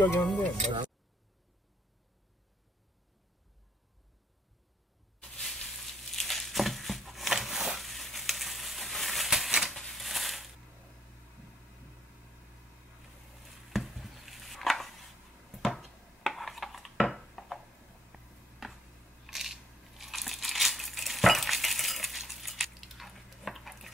느끼하게 하는데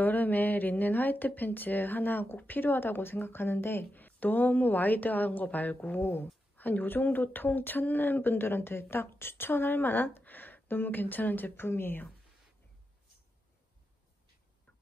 여름에 린넨 화이트 팬츠 하나 꼭 필요하다고 생각하는데 너무 와이드한 거 말고 한 요 정도 통 찾는 분들한테 딱 추천할 만한 너무 괜찮은 제품이에요.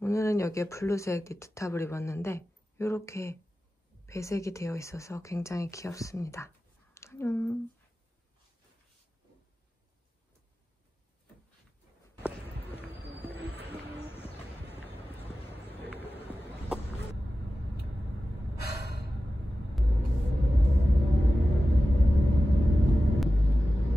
오늘은 여기에 블루색 니트탑을 입었는데 이렇게 배색이 되어 있어서 굉장히 귀엽습니다. 안녕.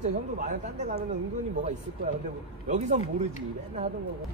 은근히 형도 많이 딴데 가면 은근히 뭐가 있을 거야. 근데 뭐 여기선 모르지. 맨날 하던 거고.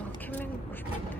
아, 캠맨 먹고 싶은데.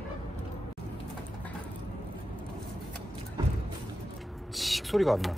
칙 소리가 안 나.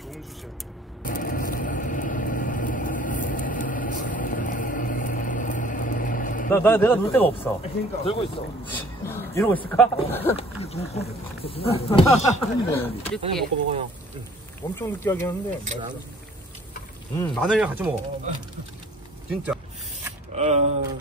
좋은 주제. 나, 나 내가 놀 데가 없어. 들고 있어. 이러고 있을까? 엄청 느끼하게 하는데 맛있어. 음, 마늘이랑 같이 먹어. 진짜.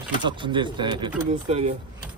진짜 군대 스타일. 그런 스타일이야.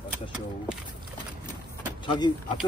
아싸쇼. 자기 앞에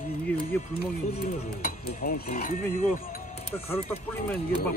이- 이게 이게 불멍이. 소주는 뭐 방금 그러면 이거 딱 가루 딱 뿌리면 이게 막.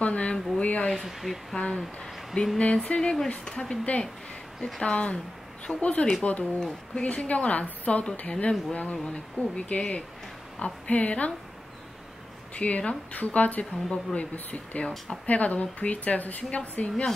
이거는 모이아에서 구입한 린넨 sleeveless top인데 일단 속옷을 입어도 크게 신경을 안 써도 되는 모양을 원했고 이게 앞에랑 뒤에랑 두 가지 방법으로 입을 수 있대요. 앞에가 너무 V자여서 신경 쓰이면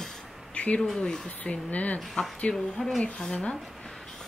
뒤로도 입을 수 있는 앞뒤로 활용이 가능한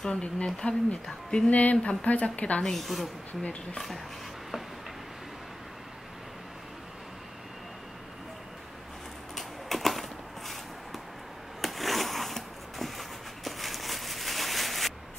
그런 린넨 top입니다. 린넨 반팔 자켓 안에 입으려고 구매를 했어요.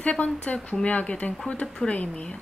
세 번째 구매하게 된 콜드 프레임이에요.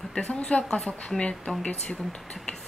그때 성수역 가서 구매했던 게 지금 도착했어요.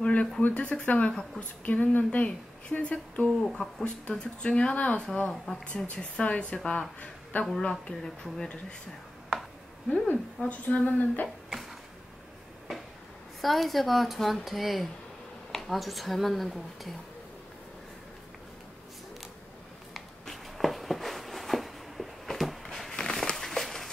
원래 골드 색상을 갖고 싶긴 했는데 흰색도 갖고 싶던 색 중에 하나여서 마침 제 사이즈가 딱 올라왔길래 구매를 했어요. 음, 아주 잘 맞는데? 사이즈가 저한테 아주 잘 맞는 것 같아요.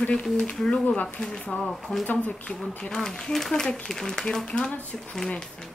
그리고 블로그 마켓에서 검정색 기본티랑 핑크색 기본티 이렇게 하나씩 구매했어요.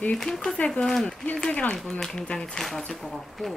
이 핑크색은 흰색이랑 입으면 굉장히 잘 맞을 것 같고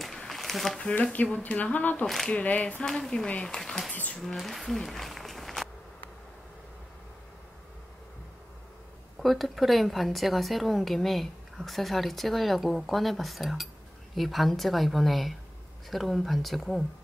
제가 블랙 기본티는 하나도 없길래 사는 김에 같이 주문을 했습니다. 콜드프레임 반지가 새로 온 김에 악세사리 찍으려고 꺼내봤어요. 이 반지가 이번에 새로운 반지고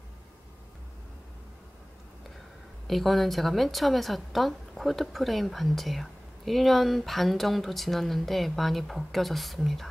이거는 제가 맨 처음에 샀던 콜드프레임 반지예요. 1년 반 정도 지났는데 많이 벗겨졌습니다.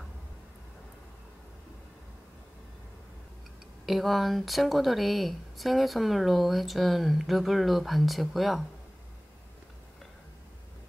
이건 친구들이 생일 선물로 해준 르블루 반지고요.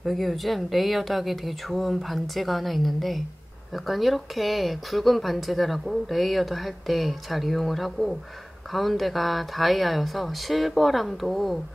여기 요즘 layered하기 되게 좋은 반지가 하나 있는데 약간 이렇게 굵은 반지들하고 layered 할 때 잘 이용을 하고 가운데가 다이아여서 실버랑도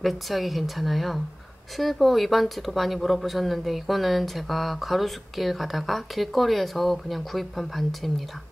매치하기 괜찮아요. 실버 이 반지도 많이 물어보셨는데 이거는 제가 가로수길 가다가 길거리에서 그냥 구입한 반지입니다.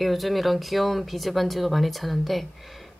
요즘 이런 귀여운 비즈 반지도 많이 찾는데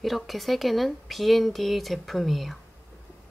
이렇게 세 개는 B&D 제품이에요.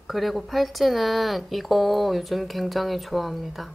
그리고 팔찌는 이거 요즘 굉장히 좋아합니다.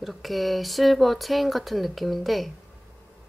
이렇게 실버 체인 같은 느낌인데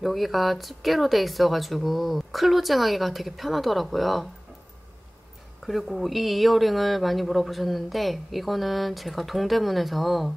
여기가 집게로 돼 있어가지고 closing하기가 되게 편하더라고요. 그리고 이 이어링을 많이 물어보셨는데 이거는 제가 동대문에서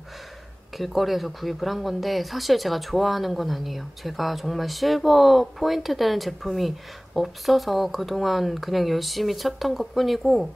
길거리에서 구입을 한 건데 사실 제가 좋아하는 건 아니에요. 제가 정말 실버 포인트 되는 제품이 없어서 그동안 그냥 열심히 찾던 것 뿐이고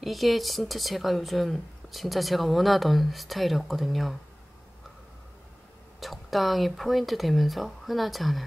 이게 진짜 제가 요즘 진짜 제가 원하던 스타일이었거든요. 적당히 포인트 되면서 흔하지 않은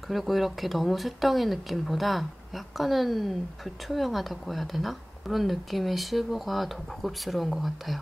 그리고 이렇게 너무 새덩이 느낌보다 약간은 불투명하다고 해야 되나? 그런 느낌의 실버가 더 고급스러운 것 같아요.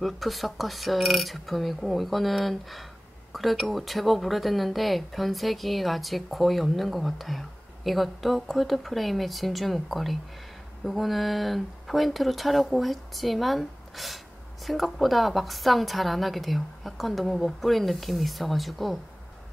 울프 서커스 제품이고 이거는 그래도 제법 오래됐는데 변색이 아직 거의 없는 것 같아요. 이것도 콜드 프레임의 진주 목걸이. 이거는 포인트로 차려고 했지만 생각보다 막상 잘 안 하게 돼요. 약간 너무 멋부린 느낌이 있어가지고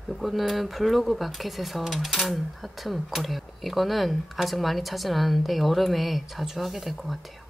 이거는 블로그 마켓에서 산 하트 목걸이에요. 이거는 아직 많이 차진 않았는데 여름에 자주 하게 될 것 같아요.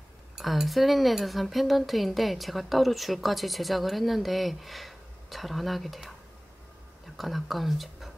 아, 슬린넷에서 산 펜던트인데 제가 따로 줄까지 제작을 했는데 잘 안 하게 돼요. 약간 아까운 제품.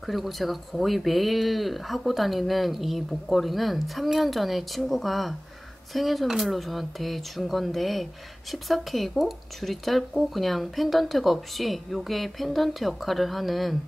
그리고 제가 거의 매일 하고 다니는 이 목걸이는 3년 전에 친구가 생일 선물로 저한테 준 건데 14K고 줄이 짧고 그냥 펜던트가 없이 이게 펜던트 역할을 하는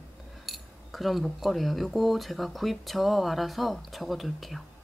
그런 목걸이에요. 이거 제가 구입처 알아서 적어둘게요.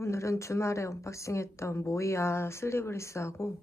오늘은 주말에 unboxing했던 모이아 sleeveless하고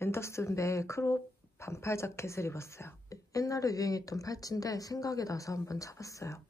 앤더슨 벨 crop 반팔 자켓을 입었어요. 옛날에 유행했던 팔찌인데 생각이 나서 한번 차봤어요.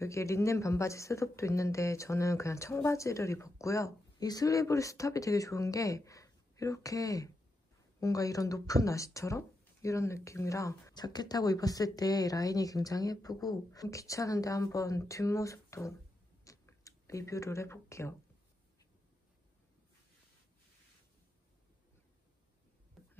여기에 린넨 반바지 setup도 있는데 저는 그냥 청바지를 입었고요. 이 sleeveless top이 되게 좋은 게 이렇게 뭔가 이런 높은 나시처럼 이런 느낌이라 자켓하고 입었을 때 라인이 굉장히 예쁘고 괜찮은데 한번 뒷모습도 리뷰를 해볼게요.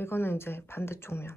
이거는 이제 반대쪽 면.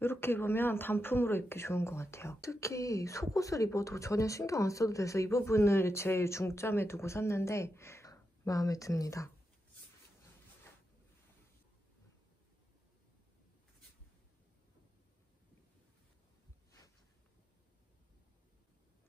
이렇게 입으면 단품으로 입기 좋은 것 같아요. 특히 속옷을 입어도 전혀 신경 안 써도 돼서 이 부분을 제일 중점에 두고 샀는데 마음에 듭니다.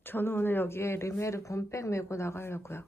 저는 오늘 여기에 리메르 봄백 메고 나가려고요.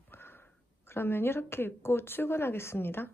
그러면 이렇게 입고 출근하겠습니다.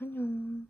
안녕.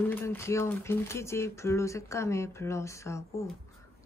오늘은 귀여운 빈티지 블루 색감의 블라우스하고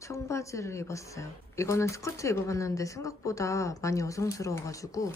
청바지를 입었어요. 이거는 스커트 입어봤는데 생각보다 많이 여성스러워가지고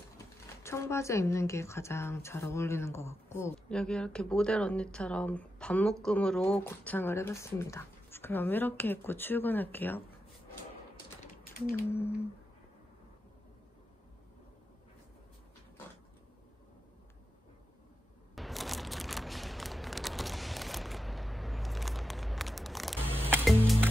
청바지 입는 게 가장 잘 어울리는 것 같고 여기 이렇게 모델 언니처럼 반묶음으로 곱창을 해봤습니다. 그럼 이렇게 입고 출근할게요. 안녕.